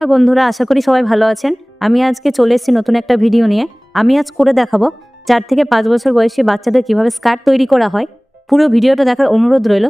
বন্ধুরা, আশা করি সবাই ভালো আছেন। আমি আজকে চলে এসেছি নতুন একটা ভিডিও নিয়ে। আমি আজ করে দেখাবো চার থেকে পাঁচ বছর বয়সী বাচ্চাদের কীভাবে স্কার্ট তৈরি করা হয়। পুরো ভিডিওটা দেখার অনুরোধ রইল।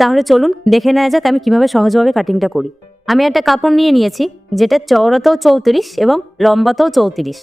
তাহলে চলুন দেখে নেওয়া যাক আমি কীভাবে সহজভাবে কাটিংটা করি। আমি একটা কাপড় নিয়ে নিয়েছি, যেটা চওড়াতেও চৌত্রিশ এবং লম্বাতেও চৌত্রিশ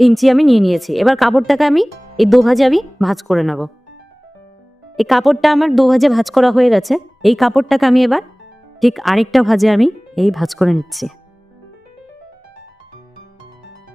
ইঞ্চি আমি নিয়ে নিয়েছি। এবার কাপড়টাকে আমি এই দু ভাজে আমি ভাঁজ করে নেব। এই কাপড়টা আমার দু ভাজে ভাঁজ করা হয়ে গেছে। এই কাপড়টাকে আমি এবার ঠিক আরেকটা ভাজে আমি এই ভাজ করে নিচ্ছি।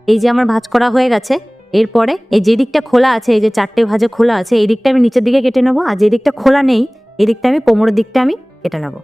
এই যে আমার ভাজ করা হয়ে গেছে, এরপরে এই যে দিকটা খোলা আছে, এই যে চারটে ভাজে খোলা আছে, এই দিকটা আমি নিচের দিকে কেটে নেব, আর যে দিকটা খোলা নেই, এই দিকটা আমি কোমরের দিকটা আমি কেটে নেব।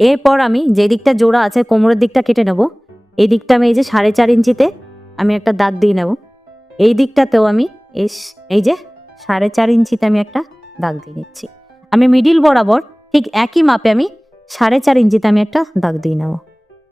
এরপর আমি যে দিকটা জোড়া আছে, কোমরের দিকটা কেটে নেব। এই দিকটা আমি এই যে সাড়ে চার ইঞ্চিতে আমি একটা দাঁত দিয়ে নেব। এই দিকটাতেও আমি এই যে সাড়ে চার ইঞ্চিতে আমি একটা দাগ দিয়ে নিচ্ছি। আমি মিডিল বরাবর ঠিক একই মাপে আমি সাড়ে চার ইঞ্চিতে আমি একটা দাগ দিয়ে নেব।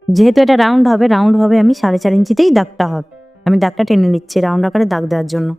যেহেতু এটা রাউন্ড হবে রাউন্ড হবে, আমি সাড়ে চার ইঞ্চিতেই দাগটা হবে। আমি দাগটা টেনে নিচ্ছি রাউন্ড আকারে দাগ দেওয়ার জন্য।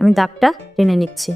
আমি দাগটা টেনে নিচ্ছি।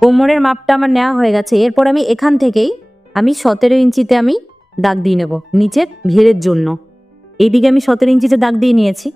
কোমরের মাপটা আমার নেওয়া হয়ে গেছে। এরপর আমি এখান থেকেই আমি সতেরো ইঞ্চিতে আমি দাগ দিয়ে নেব, নিচের ভিড়ের জন্য। এইদিকে আমি সতেরো ইঞ্চিতে দাগ দিয়ে নিয়েছি।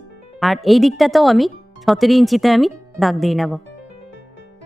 আর এই দিকটাতেও আমি সতেরো ইঞ্চিতে আমি দাগ দিয়ে নেব।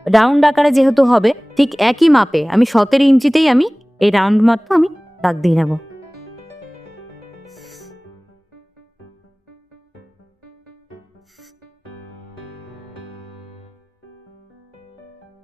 রাউন্ড আকারে যেহেতু হবে, ঠিক একই মাপে আমি সতেরো ইঞ্চিতেই আমি এই রাউন্ড মাপটা আমি দাগ দিয়ে নেব।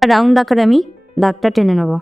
রাউন্ড আকারে আমি দাগটা টেনে নেব।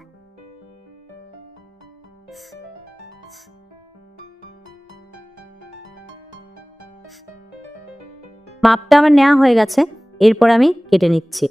মাপটা আমার নেওয়া হয়ে গেছে, এরপর আমি কেটে নিচ্ছি।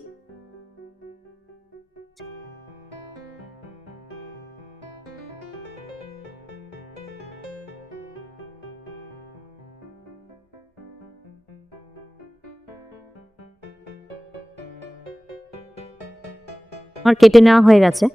আমার কেটে নেওয়া হয়ে গেছে,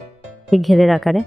ঠিক ঘেরের আকারে।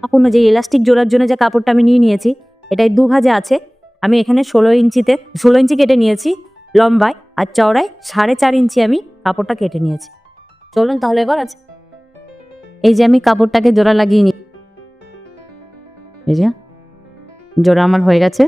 সম্পূর্ণ যে ইলাস্টিক জোড়ার জন্য যে কাপড়টা আমি নিয়ে নিয়েছি, এটাই দু ভাজে আছে। আমি এখানে ষোলো ইঞ্চিতে, ষোলো ইঞ্চি কেটে নিয়েছি লম্বায় আর চওড়ায় সাড়ে চার ইঞ্চি আমি কাপড়টা কেটে নিয়েছি। চলুন তাহলে এবার আছে এই যে আমি কাপড়টাকে জোড়া লাগিয়ে নিই এই যে জোড়া আমার হয়ে গেছে।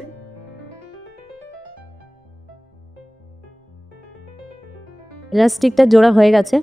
ইলাস্টিকটা জোড়া হয়ে গেছে।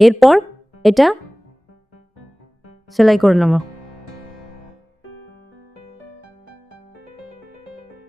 এরপর এটা সেলাই করে নেব।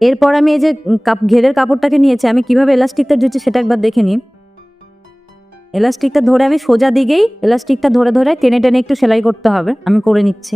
এরপর আমি এই যে কাপ, ঘেরের কাপড়টাকে নিয়েছি, আমি কীভাবে এলাস্টিকটা দিচ্ছি সেটা একবার দেখে নিন এলাস্টিকটা ধরে আমি সোজা দিকেই এলাস্টিকটা ধরে ধরে টেনে টেনে একটু সেলাই করতে হবে, আমি করে নিচ্ছি।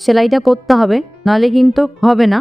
সেলাইটা করতে হবে, নাহলে কিন্তু হবে না।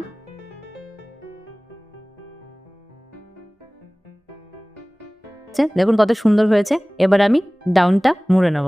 হচ্ছে দেখুন কত সুন্দর হয়েছে। এবার আমি ডাউনটা মুড়ে নেব।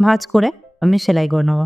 ভাঁজ করে আমি সেলাই করে নেব।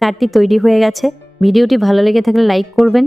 কার্ডটি তৈরি হয়ে গেছে। ভিডিওটি ভালো লেগে থাকলে লাইক করবেন।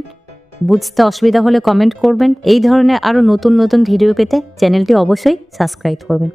বুঝতে অসুবিধা হলে কমেন্ট করবেন। এই ধরনের আরও নতুন নতুন ভিডিও পেতে চ্যানেলটি অবশ্যই সাবস্ক্রাইব করবেন।